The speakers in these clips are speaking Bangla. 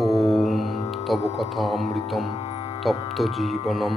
ওম তব কথামৃতম তপ্ত জীবনম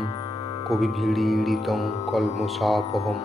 কবিভিড়ীড়িতং কলমশাপহম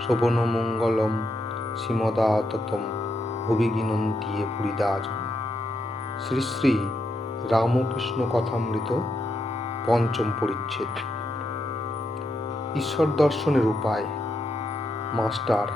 শোভনমঙ্গলম শ্রীমদাততম অভিগিনন্তিয়ে পুরিদাজ শ্রী শ্রী রামকৃষ্ণ কথামৃত পঞ্চম পরিচ্ছেদ। ঈশ্বর দর্শনের উপায়। মাস্টার,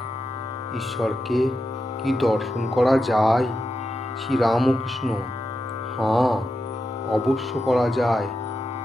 ঈশ্বরকে কি দর্শন করা যায়? শ্রী রামকৃষ্ণ হ্যাঁ অবশ্য করা যায়।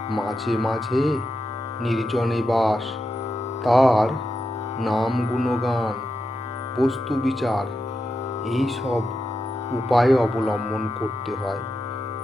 মাঝে মাঝে নির্জনে বাস। তার নাম গুণগান, বস্তু বিচার, এই সব উপায় অবলম্বন করতে হয়।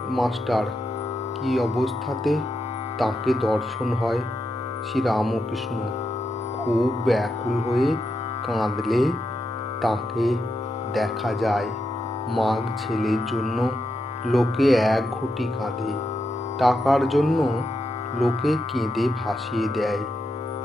মাস্টার, কি অবস্থাতে তাকে দর্শন হয়? শ্রী রামকৃষ্ণ খুব ব্যাকুল হয়ে কাঁদলে তাকে দেখা যায়। মাঘ ছেলের জন্য লোকে এক ঘটি কাঁদে। টাকার জন্য লোকে কেঁদে ভাসিয়ে দেয়।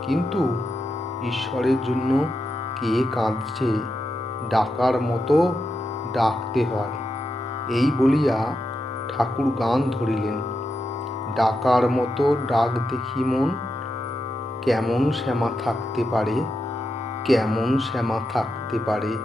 কিন্তু ঈশ্বরের জন্য কে কাঁদছে? ডাকার মতো ডাকতে হয়। এই বলিয়া ঠাকুর গান ধরিলেন। ডাকার মতো ডাক দেখি মন, কেমন শ্যামা থাকতে পারে? কেমন শ্যামা থাকতে পারে?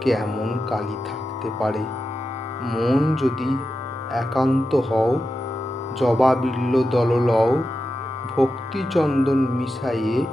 কেমন কালী থাকতে পারে? মন যদি একান্ত হও জবাবিল্ল দল লও, ভক্তিচন্দন মিশাইয়ে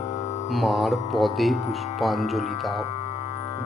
মার পদে পুষ্পাঞ্জলি দাও।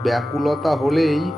ব্যাকুলতা হলেই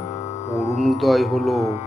অরুণোদয় হলো,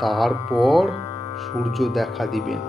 তারপর সূর্য দেখা দিবেন।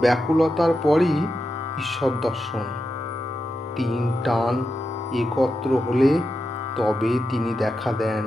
ব্যাকুলতার পরই ঈশ্বর দর্শন। তিন টান একত্র হলে তবে তিনি দেখা দেন।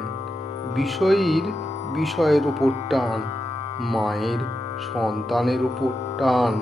বিষয়ীর বিষয়ের উপর টান, মায়ের সন্তানের উপর টান,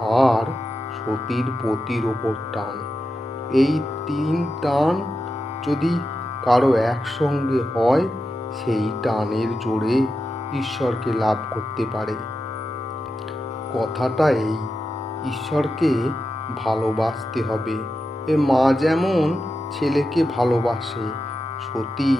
আর সতীর পতির ওপর টান। এই তিন টান যদি কারও একসঙ্গে হয়, সেই টানের জোরে ঈশ্বরকে লাভ করতে পারে। কথাটা এই, ঈশ্বরকে ভালোবাসতে হবে। এ মা যেমন ছেলেকে ভালোবাসে, সতী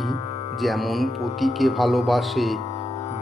যেমন পতিকে ভালোবাসে,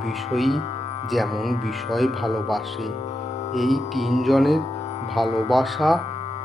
বিষয়ী যেমন বিষয় ভালোবাসে। এই তিনজনের ভালোবাসা,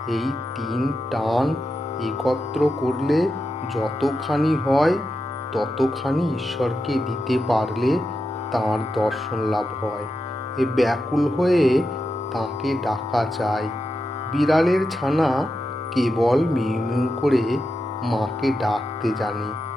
এই তিন টান একত্র করলে যতখানি হয়, ততখানি ঈশ্বরকে দিতে পারলে তার দর্শন লাভ হয়। এ ব্যাকুল হয়ে তাকে ডাকা চায় বিড়ালের ছানা কেবল মিউ মিউ করে মাকে ডাকতে জানে।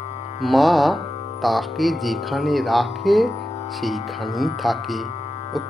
মা তাকে যেখানে রাখে, সেইখানেই থাকে।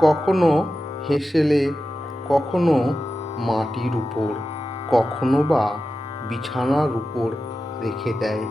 কখনো হেসেলে, কখনো মাটির উপর, কখনো বা বিছানার উপর রেখে দেয়।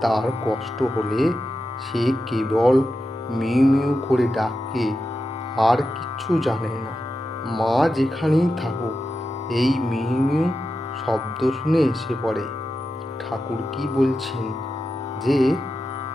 তার কষ্ট হলে সে কেবল মিউ মিউ করে ডাকে, আর কিচ্ছু জানে না। মা যেখানেই থাকুক, এই মিউ মিউ শব্দ শুনে এসে পড়ে। ঠাকুর কি বলছেন? যে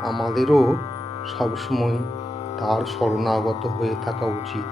আমাদেরও সবসময় তার শরণাগত হয়ে থাকা উচিত,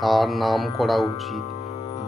তার নাম করা উচিত।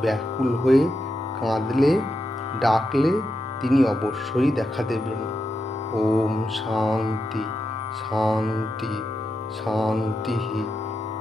ব্যাকুল হয়ে কাঁদলে, ডাকলে তিনি অবশ্যই দেখা দেবেন। ওম শান্তি শান্তি শান্তি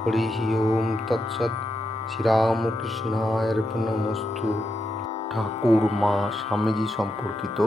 হরি ওম তৎসৎ। শ্রীরামকৃষ্ণায় নমস্তু। ঠাকুর মা স্বামীজি সম্পর্কিত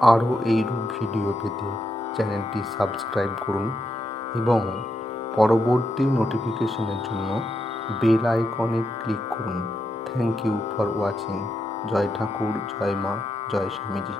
আরও এইরূপ ভিডিও পেতে চ্যানেলটি সাবস্ক্রাইব করুন এবং পরবর্তী নোটিফিকেশনের জন্য বেল আইকনে ক্লিক করুন। থ্যাংক ইউ ফর ওয়াচিং জয় ঠাকুর, জয় মা, জয় স্বামীজি।